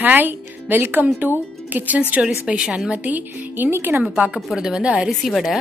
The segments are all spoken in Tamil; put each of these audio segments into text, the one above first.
Hi welcome to kitchen stories by Shanmathi இன்னைக்கு நம்ம பார்க்க போறது வந்து அரிசி வடை.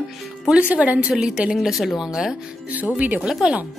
புளிசு வடைன்னு சொல்லி தெலுங்குல சொல்லுவாங்க. ஸோ வீடியோக்குள்ள போகலாம்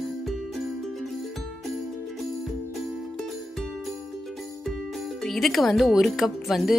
இதுக்கு வந்து ஒரு கப் வந்து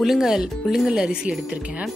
புழுங்கல் புழுங்கல் அரிசி எடுத்திருக்கேன்.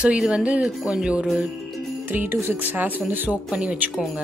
ஸோ இது வந்து கொஞ்சம் ஒரு த்ரீ டு சிக்ஸ் ஹார்ஸ் வந்து சோக் பண்ணி வச்சுக்கோங்க.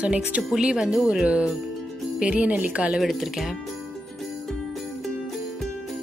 ஸோ நெக்ஸ்ட் புளி வந்து ஒரு பெரிய நெல்லிக்காய் அளவு எடுத்திருக்கேன்.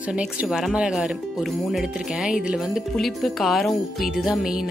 ஸோ நெக்ஸ்ட் வரமிளகாரம் ஒரு மூணு எடுத்திருக்கேன். இதில் வந்து புளிப்பு காரம் உப்பு இதுதான் மெயின்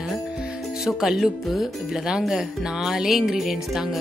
ஸோ கல்லுப்பு இவ்வளோதாங்க நாலே இன்க்ரீடியன்ஸ் தாங்க.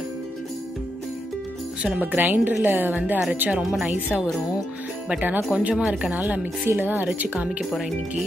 ஸோ நம்ம கிரைண்டரில் வந்து அரைச்சா ரொம்ப நைஸாக வரும். பட் ஆனால் கொஞ்சமாக இருக்கனால நான் மிக்சியில் தான் அரைச்சி காமிக்க போகிறேன் இன்றைக்கி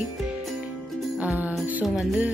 ஸோ வந்து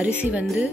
அரிசி வந்து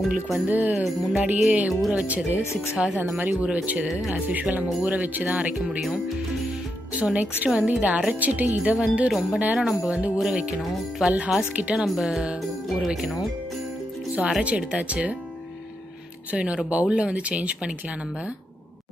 உங்களுக்கு வந்து முன்னாடியே ஊற வச்சது சிக்ஸ் ஹார்ஸ் அந்த மாதிரி ஊற வச்சது. ஆஸ் யூஷுவல் நம்ம ஊற வச்சு தான் அரைக்க முடியும். ஸோ நெக்ஸ்ட் வந்து இதை அரைச்சிட்டு இதை வந்து ரொம்ப நேரம் நம்ம வந்து ஊற வைக்கணும். டுவெல் ஹார்ஸ் கிட்ட நம்ம ஊற வைக்கணும். ஸோ அரைச்சி எடுத்தாச்சு. ஸோ இன்னொரு பவுலில் வந்து சேஞ்ச் பண்ணிக்கலாம் நம்ம.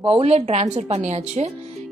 பவுலில் ட்ரான்ஸ்ஃபர் பண்ணியாச்சு.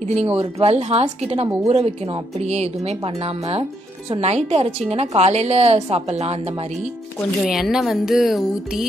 இது நீங்கள் ஒரு டுவெல் ஹார்ஸ் கிட்ட நம்ம ஊற வைக்கணும். அப்படியே எதுவுமே பண்ணாமல் ஸோ நைட்டு அரைச்சிங்கன்னா காலையில் சாப்பிட்லாம் அந்த மாதிரி. கொஞ்சம் எண்ணெய் வந்து ஊற்றி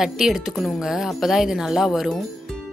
தட்டி எடுத்துக்கணுங்க. அப்போ தான் இது நல்லா வரும்.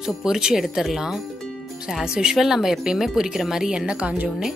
ஸோ பொறிச்சு எடுத்துடலாம். ஸோ ஆஸ் யூஷுவல் நம்ம எப்பயுமே பொரிக்கிற மாதிரி எண்ணெய் காஞ்சோடனே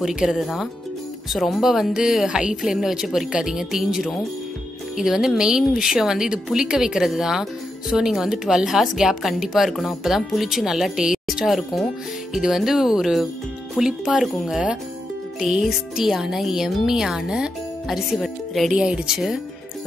பொரிக்கிறது தான் ஸோ ரொம்ப வந்து ஹை ஃப்ளேமில் வச்சு பொறிக்காதீங்க தீஞ்சிரும். இது வந்து மெயின் விஷயம் வந்து இது புளிக்க வைக்கிறது தான் ஸோ நீங்கள் வந்து டுவெல் ஹார்ஸ் கேப் கண்டிப்பாக இருக்கணும். அப்போ தான் புளிச்சு நல்லா டேஸ்ட்டாக இருக்கும். இது வந்து ஒரு புளிப்பாக இருக்குங்க. டேஸ்டியான எம்மியான அரிசி ரெடி ஆயிடுச்சு.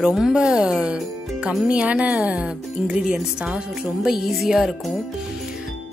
ரொம்ப கம்மியான இன்க்ரீடியன்ஸ் தான். ஸோ ரொம்ப ஈஸியாக இருக்கும்.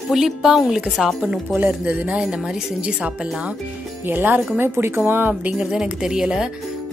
புளிப்பாக உங்களுக்கு சாப்பிடணும் போல் இருந்ததுன்னா இந்த மாதிரி செஞ்சு சாப்பிட்லாம். எல்லாருக்குமே பிடிக்குமா அப்படிங்கிறது எனக்கு தெரியலை.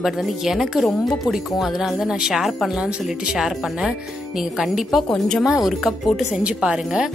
பட் வந்து எனக்கு ரொம்ப பிடிக்கும். அதனால தான் நான் ஷேர் பண்ணலான்னு சொல்லிட்டு ஷேர் பண்ணேன். நீங்கள் கண்டிப்பாக கொஞ்சமாக ஒரு கப் போட்டு செஞ்சு பாருங்கள்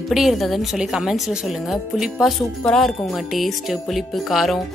எப்படி இருந்ததுன்னு சொல்லி கமெண்ட்ஸில் சொல்லுங்கள் புளிப்பாக சூப்பராக இருக்குங்க. டேஸ்ட்டு புளிப்பு காரம்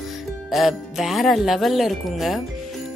வேற லெவலில் இருக்குங்க.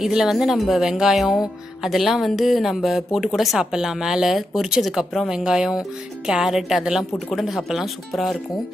இதில் வந்து நம்ம வெங்காயம் அதெல்லாம் வந்து நம்ம போட்டு கூட சாப்பிட்லாம். மேலே பொரிச்சதுக்கப்புறம் வெங்காயம் கேரட் அதெல்லாம் போட்டு கூட சாப்பிட்லாம். சூப்பராக இருக்கும்.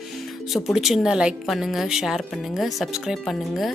ஸோ பிடிச்சிருந்தா லைக் பண்ணுங்கள் ஷேர் பண்ணுங்கள் சப்ஸ்கிரைப் பண்ணுங்கள்